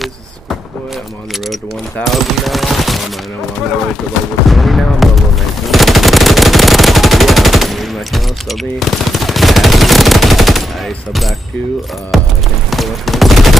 this is Quick Boy. I'm on the road to 1,000 now. Um, and I'm on the road to level 20 now. I'm level 19. Yeah, if you're my channel, sub me. I sub back to, uh, thank you so much.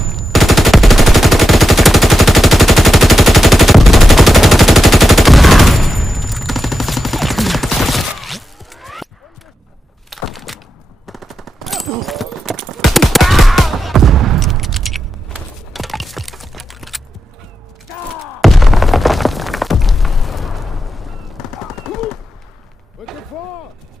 Recon airborne.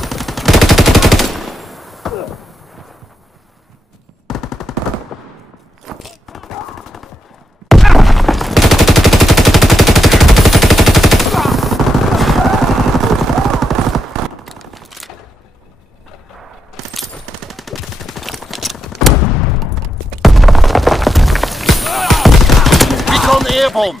Recon,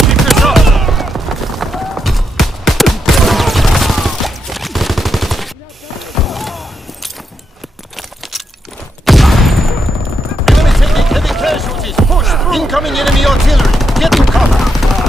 keep this up. Enemy taking heavy casualties. Push through. Incoming enemy artillery. Get to cover.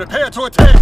Prepare to attack.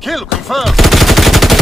Kill confirmed.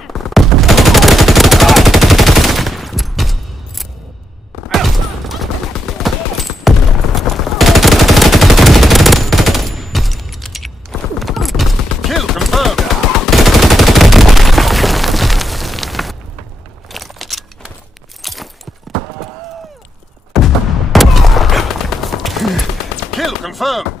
Kill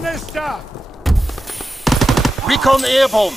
Kanister! Recon airborne.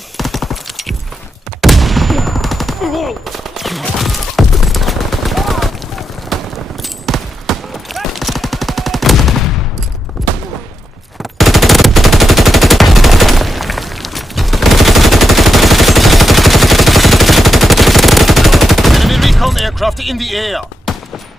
Enemy recon aircraft in the air.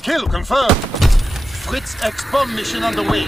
Kill confirmed. Fritz X-bomb mission underway.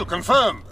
Kill confirmed.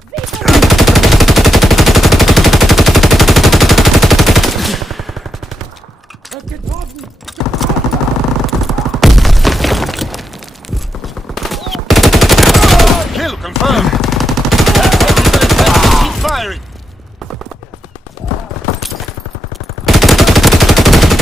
Kill confirmed.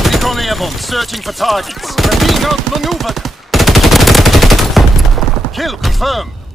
Keep airborne, searching for targets. We're being outmaneuvered. Kill confirmed.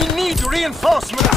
We need reinforcements.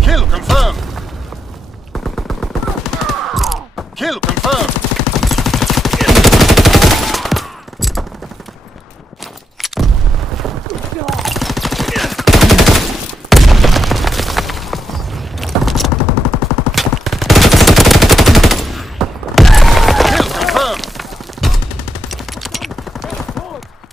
Kill confirmed. Kill confirmed. Kill confirmed.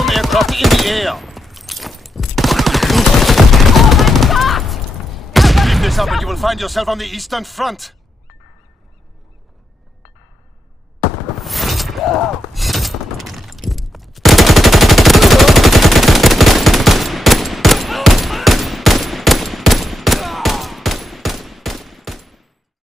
Recon aircraft in the air. Keep this up and you will find yourself on the Eastern Front.